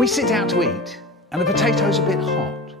We sit down to eat, and the potato's a bit hot.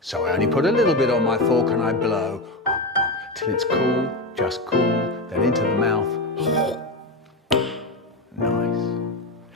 So I only put a little bit on my fork and I blow till it's cool, just cool, then into the mouth. Nice.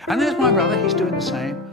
And there's my brother, he's doing the same.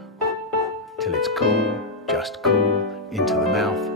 Till it's cool, just cool, into the mouth.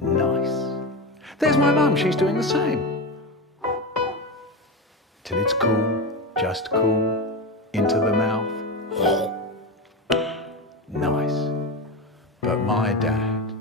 Nice. There's my mum, she's doing the same. Till it's cool, just cool, into the mouth. Nice. But my dad,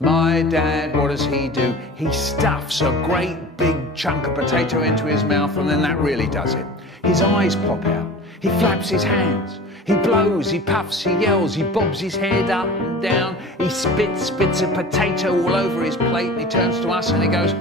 my dad, what does he do? He stuffs a great big chunk of potato into his mouth and then that really does it. His eyes pop out. He flaps his hands. He blows, he puffs, he yells, he bobs his head up and down. He spits, spits a potato all over his plate and he turns to us and he goes,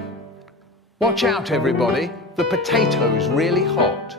Watch out everybody, the potato's really hot.